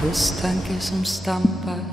Kusttankar som stampar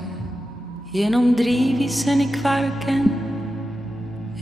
genom drivisen i Kvarken.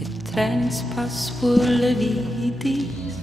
Ett träningspass på Ullevi i dis.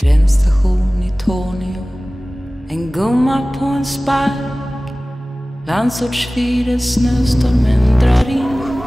Gränsstation i Tornio. En gumma på en spark. Landsortsfyren snöstormen drar in.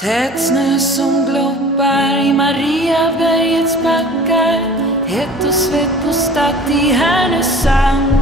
Tät snö som gloppar i Mariabergets backar. Hett och svett på Statt i Härnösand.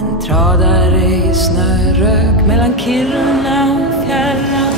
En tradare i snörök mellan Kiruna och fjärran.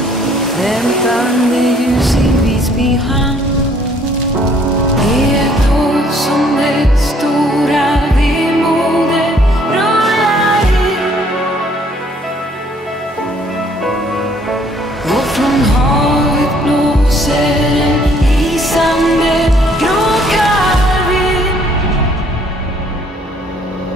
Väntande ljus i Visby hamn.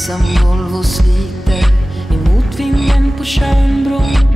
ensam Volvo sliter emot vinden på Tjörnbron.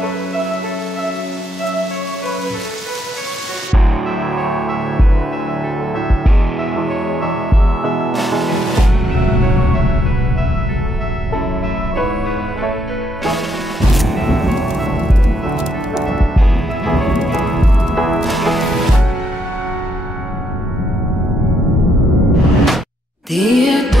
The